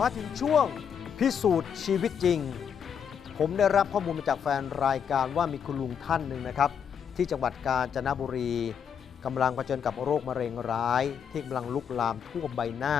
มาถึงช่วงพิสูจน์ชีวิตจริง ผมได้รับข้อมูลมาจากแฟนรายการว่ามีคุณลุงท่านหนึ่งนะครับ ที่จังหวัดกาญจนบุรีกำลังเผชิญกับโรคมะเร็งร้าย ที่กำลังลุกลามทั่วใบหน้า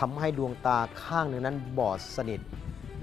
ทำให้ดวงตาข้างหนึ่งนั้นบอดสนิท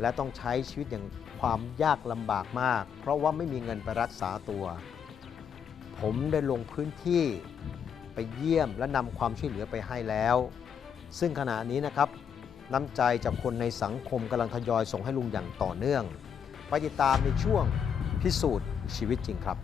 และต้องใช้ชีวิตอย่างความยากลำบากมาก เพราะว่าไม่มีเงินไปรักษาตัว ผมได้ลงพื้นที่ไปเยี่ยมและนำความช่วยเหลือไปให้แล้ว ซึ่งขณะนี้นะครับ น้ำใจจากคนในสังคมกำลังทยอยส่งให้ลุงอย่างต่อเนื่อง ไปติดตามในช่วงพิสูจน์ชีวิตจริงครับ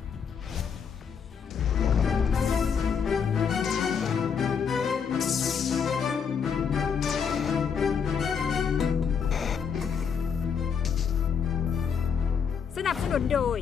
สนับสนุนโดย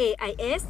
AIS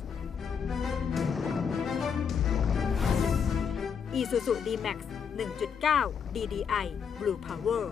Isuzu D-Max 1.9 DDI Blue Power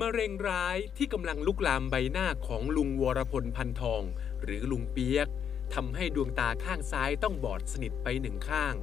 มะเร็งร้ายที่กำลังลุกลามใบหน้าของลุงวรพลพันทอง หรือลุงเปียก ทำให้ดวงตาข้างซ้ายต้องบอดสนิทไปหนึ่งข้าง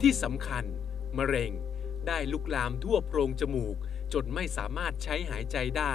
ที่สำคัญ มะเร็งได้ลุกลามทั่วโพรงจมูก จนไม่สามารถใช้หายใจได้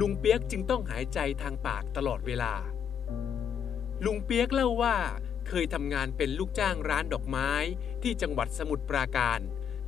ลุงเปียกจึงต้องหายใจทางปากตลอดเวลา ลุงเปียกเล่าว่าเคยทำงานเป็นลูกจ้างร้านดอกไม้ที่จังหวัดสมุทรปราการ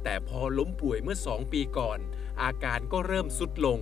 แต่พอล้มป่วยเมื่อสองปีก่อน อาการก็เริ่มสุดลง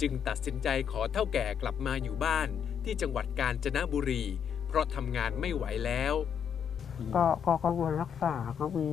จึงตัดสินใจขอเท่าแก่กลับมาอยู่บ้านที่จังหวัดกาญจนบุรี เพราะทำงานไม่ไหวแล้ว ก็ก็กังวลรักษาก็มี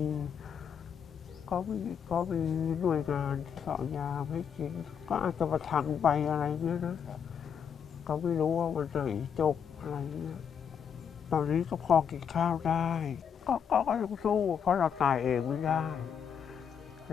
ก็มีก็มีหน่วยงานที่เขาเอายาให้กินก็อาจจะประทังไปอะไรเงี้ยนะก็ไม่รู้ว่าวันไหนจบอะไรเงี้ยตอนนี้ก็พอกินข้าวได้ ก็ก็ยังสู้เพราะเราตายเองไม่ได้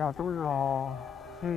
เราต้องรอให้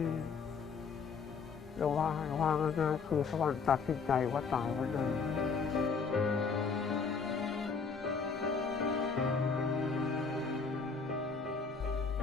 เราว่าว่าง่ายๆคือสวรรค์ตัดสินใจว่าตายวันนั้น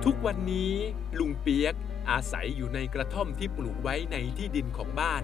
ทุกวันนี้ลุงเปียกอาศัยอยู่ในกระท่อมที่ปลูกไว้ในที่ดินของบ้าน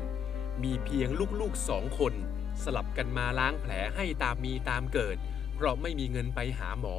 มีเพียงลูกๆสองคน สลับกันมาล้างแผลให้ตามมีตามเกิด เพราะไม่มีเงินไปหาหมอ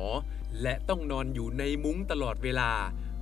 และต้องนอนอยู่ในมุ้งตลอดเวลา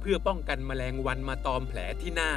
เพื่อป้องกันแมลงวันมาตอมแผลที่หน้า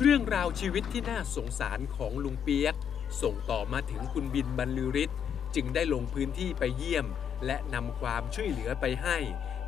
เรื่องราวชีวิตที่น่าสงสารของลุงเปียก ส่งต่อมาถึงคุณบินบรรลือฤทธิ์จึงได้ลงพื้นที่ไปเยี่ยม และนำความช่วยเหลือไปให้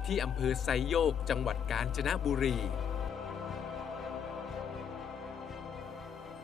ที่อำเภอไซโยกจังหวัดกาญจนบุรี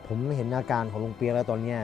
ผมเห็นอาการของลุงเปียกแล้วตอนเนี้ย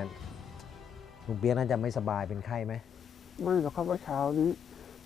ลุงเปียกน่าจะไม่สบายเป็นไข้ไหมไม่หรอกครับว่าเช้านี้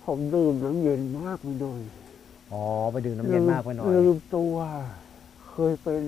ผมดื่มน้ำเย็นมากไปหน่อยอ๋อไปดื่มน้ำเย็นมากไปหน่อย ลืมตัว เคยเป็น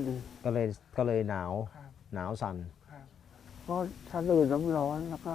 ก็เลยก็เลยหนาวครับหนาวสั่นก็ถ้าดื่มน้ำร้อนแล้วก็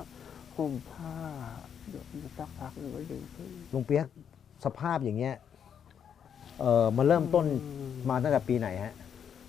ห่มผ้าเดี๋ยวสักพักหนึ่งก็ดีขึ้นลุงเปียกสภาพอย่างเงี้ยเออมาเริ่มต้นอืมมาตั้งแต่ปีไหนฮะ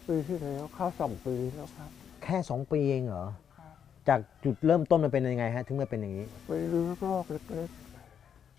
ปีที่แล้วเข้าสองปีแล้วครับ แค่สองปีเองเหรอครับจากจุดเริ่มต้นมันเป็นยังไงฮะ ถึงมาเป็นอย่างนี้ เป็นเนื้องอกเล็ก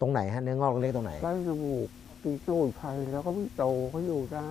ตรงไหนฮะเนื้องอกเล็กๆตรงไหน ๆใกล้จมูกตีสมุนไพรแล้วก็ไม่โตก็อยู่ได้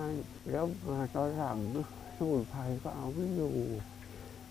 แล้วมาตอนหลังสมุนไพรก็เอาไม่อยู่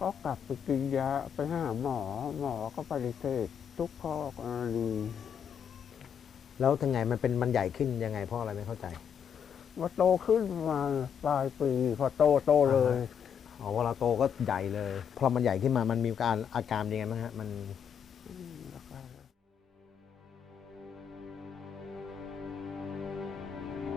ก็กลับไปกินยาไปหาหมอหมอก็ปฏิเสธทุกข้อกรณีแล้วทั้งไงมันเป็นมันใหญ่ขึ้นยังไงเพราะอะไรไม่เข้าใจ ว่าโตขึ้นประมาณปลายปีพอโตโตเลย อ๋อเวลาโตก็ใหญ่เลยพอมันใหญ่ขึ้นมามันมีการอาการยังไงบ้างฮะมันแล้วก็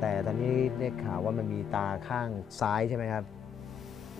แต่ตอนนี้ได้ข่าวว่ามันมีตาข้างซ้ายใช่ไหมครับ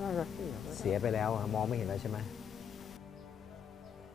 น่าจะเสียไปเสียไปแล้วอะมองไม่เห็นแล้วใช่ไหม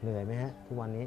เหนื่อยไหมฮะ ทุกวันนี้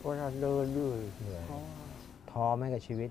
เวลาเดินเหนื่อยเหนื่อยเพราะว่าท้อไหมกับชีวิต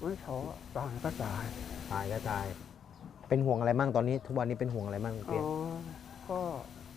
ไม่ท้อตายก็ตายตายก็ตาย เป็นห่วงอะไรบ้างตอนนี้ ทุกวันนี้เป็นห่วงอะไรบ้างลุงอ๋เปียกอก็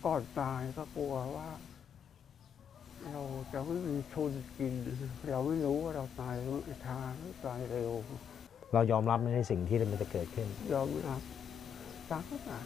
ก่อนตายก็กลัวว่า เราจะไม่มีทุนกิน เราไม่รู้ว่าเราตายไม่ช้าหรือตายเร็วเรายอมรับในสิ่งที่มันจะเกิดขึ้น ยอมรับตายก็ตาย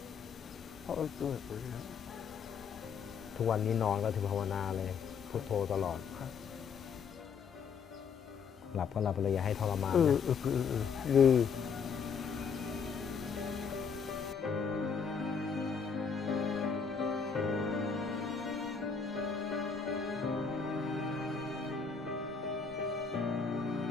เพราะมันเกิดมาแล้วทุกวันนี้นอนก็ถึงภาวนาเลยพุทโธตลอด ครับ หลับก็หลับไปเลยอย่าให้ทรมานเออนะเออเออเออดี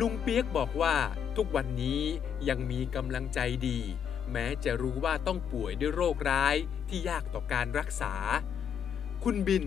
ลุงเปียกบอกว่าทุกวันนี้ยังมีกำลังใจดี แม้จะรู้ว่าต้องป่วยด้วยโรคร้ายที่ยากต่อการรักษา คุณบิน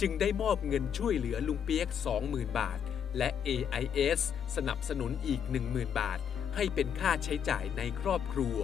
จึงได้มอบเงินช่วยเหลือลุงเปียก 20,000 บาท และ AIS สนับสนุนอีก 10,000 บาท ให้เป็นค่าใช้จ่ายในครอบครัว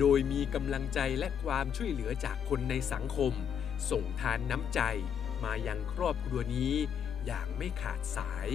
โดยมีกำลังใจและความช่วยเหลือจากคนในสังคม ส่งทานน้ำใจ มายังครอบครัวนี้ อย่างไม่ขาดสาย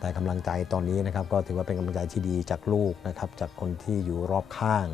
แต่กำลังใจตอนนี้นะครับก็ถือว่าเป็นกำลังใจที่ดีจากลูกนะครับจากคนที่อยู่รอบข้าง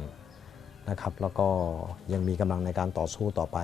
นะครับแล้วก็ยังมีกำลังในการต่อสู้ต่อไป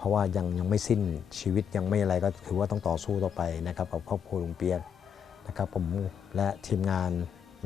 เพราะว่ายังยังไม่สิ้นชีวิตยังไม่อะไรก็ถือว่าต้องต่อสู้ต่อไปนะครับกับครอบครัวลุงเปียกนะครับผมและทีมงาน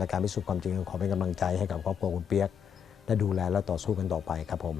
รายการพิสูจน์ความจริงขอเป็นกำลังใจให้กับครอบครัวคุณเปียกได้ดูแลและต่อสู้กันต่อไปครับผม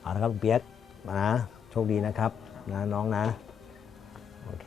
เอาละครับลุงเปียกมานะโชคดีนะครับนะน้องนะโอเค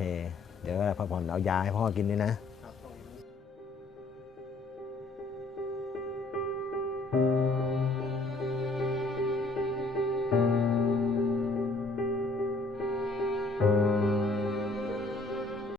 เดี๋ยวก็พักผ่อนเอายาให้พ่อกินด้วยนะ